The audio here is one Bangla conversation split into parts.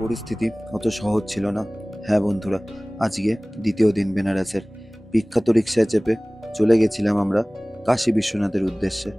পরিস্থিতি অত সহজ ছিল না। হ্যাঁ বন্ধুরা, আজকে দ্বিতীয় দিন বেনারসের বিখ্যাত রিক্সায় চেপে চলে গেছিলাম আমরা কাশী বিশ্বনাথের উদ্দেশ্যে।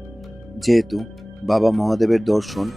যেহেতু বাবা মহাদেবের দর্শন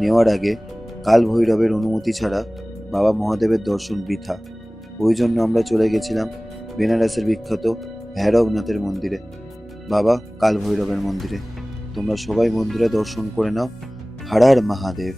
নেওয়ার আগে কাল ভৈরবের অনুমতি ছাড়া বাবা মহাদেবের দর্শন বৃথা, ওই জন্য আমরা চলে গেছিলাম বেনারসের বিখ্যাত ভৈরবনাথের মন্দিরে, বাবা কাল ভৈরবের মন্দিরে। তোমরা সবাই বন্ধুরা দর্শন করে নাও, হারার মহাদেব।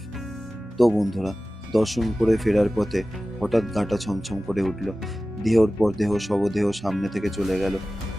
তো বন্ধুরা দর্শন করে ফেরার পথে হঠাৎ গাটা ছমছম করে উঠল। দেহর পর দেহ, শবদেহ সামনে থেকে চলে গেল।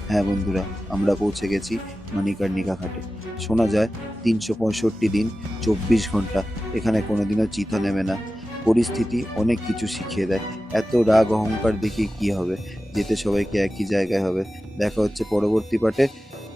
হ্যাঁ বন্ধুরা, আমরা পৌঁছে গেছি মণিকর্ণিকা ঘাটে। শোনা যায়, তিনশো পঁয়ষট্টি দিন, চব্বিশ ঘণ্টা এখানে কোনোদিনও চিতা নেমে না। পরিস্থিতি অনেক কিছু শিখিয়ে দেয়। এত রাগ, অহংকার দেখিয়ে কি হবে? যেতে সবাইকে একই জায়গায় হবে। দেখা হচ্ছে পরবর্তী পাঠে।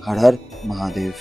হাড়ার মহাদেব।